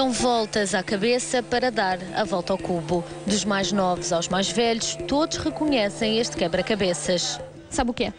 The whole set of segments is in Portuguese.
Dão voltas à cabeça para dar a volta ao cubo. Dos mais novos aos mais velhos, todos reconhecem este quebra-cabeças. Sabe o que é?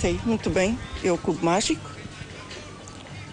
Sei muito bem, é o cubo mágico.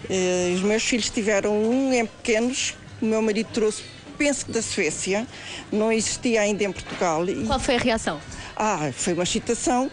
Eh, os meus filhos tiveram um em pequenos, o meu marido trouxe, penso que da Suécia, não existia ainda em Portugal. E, Qual foi a reação? ah, foi uma excitação.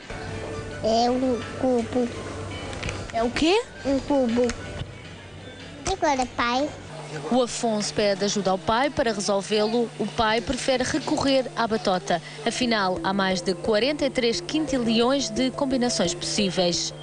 É um cubo, É o quê? um cubo. Agora, pai, O Afonso pede ajuda ao pai para resolvê-lo. O pai prefere recorrer à batota. Afinal, há mais de 43 quintilhões de combinações possíveis.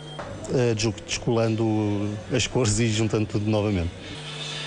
eh, des- descolando as cores e juntando tudo novamente.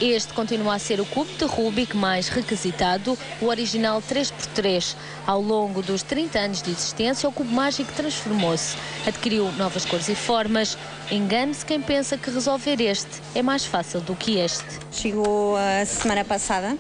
Este continua a ser o cubo de Rubik mais requisitado, o original 3x3. Ao longo dos 30 anos de existência, o cubo mágico transformou-se. Adquiriu novas cores e formas. Engane-se quem pensa que resolver este é mais fácil do que este. Chegou a semana passada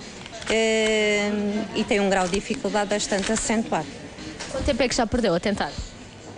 eh, e tem um grau de dificuldade bastante acentuado. Quanto tempo é que já perdeu a tentar?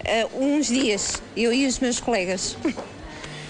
Eh, uns dias, eu e os meus colegas.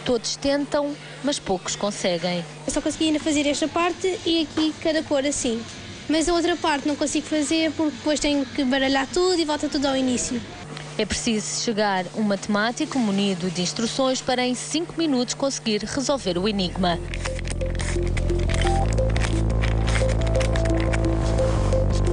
Todos tentam, mas poucos conseguem. Eu só consegui ainda fazer esta parte e aqui cada cor assim. Mas a outra parte não consigo fazer porque depois tenho que baralhar tudo e volta tudo ao início. É preciso chegar um matemático munido de instruções para em 5 minutos conseguir resolver o enigma.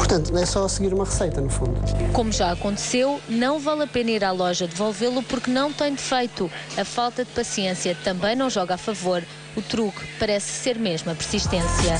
Portanto, é só seguir uma receita, no fundo. Como já aconteceu, não vale a pena ir à loja devolvê-lo porque não tem defeito. A falta de paciência também não joga a favor. O truque parece ser mesmo a persistência.